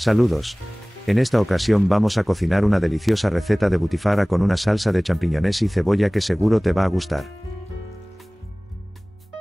Saludos. En esta ocasión vamos a cocinar una deliciosa receta de butifara con una salsa de champiñones y cebolla que seguro te va a gustar.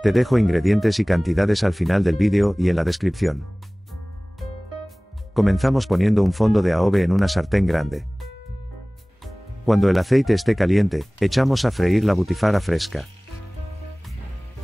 Te dejo ingredientes y cantidades al final del vídeo y en la descripción. Comenzamos poniendo un fondo de aove en una sartén grande. Cuando el aceite esté caliente, echamos a freír la butifara fresca.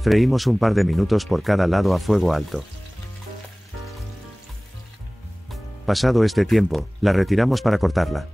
Freímos un par de minutos por cada lado a fuego alto. Pasado este tiempo, la retiramos para cortarla.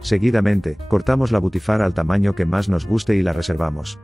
Seguidamente, cortamos la butifara al tamaño que más nos guste y la reservamos.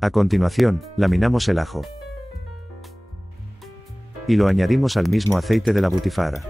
A continuación, laminamos el ajo. Y lo añadimos al mismo aceite de la butifara.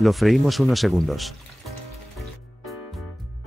Lo freímos unos segundos.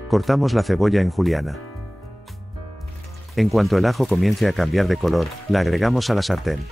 Cortamos la cebolla en juliana. En cuanto el ajo comience a cambiar de color, la agregamos a la sartén.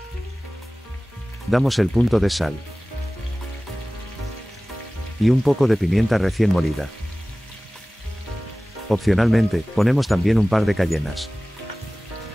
Damos el punto de sal. Y un poco de pimienta recién molida. Opcionalmente, ponemos también un par de cayenas.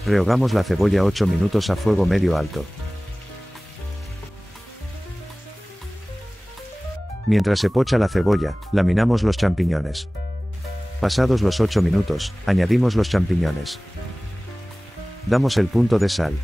Rehogamos la cebolla 8 minutos a fuego medio alto. Mientras se pocha la cebolla, laminamos los champiñones. Pasados los 8 minutos, añadimos los champiñones. Damos el punto de sal.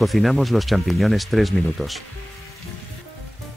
Cocinamos los champiñones 3 minutos.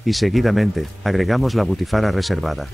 Y seguidamente, agregamos la butifara reservada.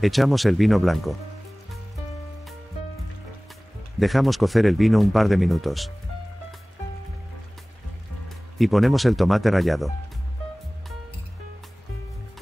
Echamos el vino blanco. Dejamos cocer el vino un par de minutos. Y ponemos el tomate rallado.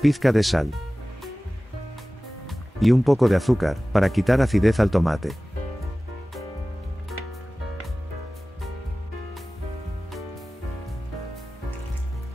Pizca de sal y un poco de azúcar, para quitar acidez al tomate.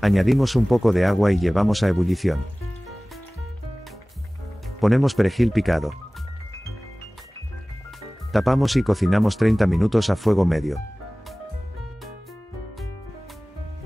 Añadimos un poco de agua y llevamos a ebullición. Ponemos perejil picado. Tapamos y cocinamos 30 minutos a fuego medio.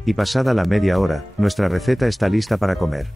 Y pasada la media hora, nuestra receta está lista para comer.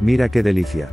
Mira qué delicia.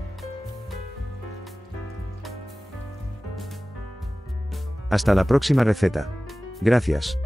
Hasta la próxima receta. Gracias.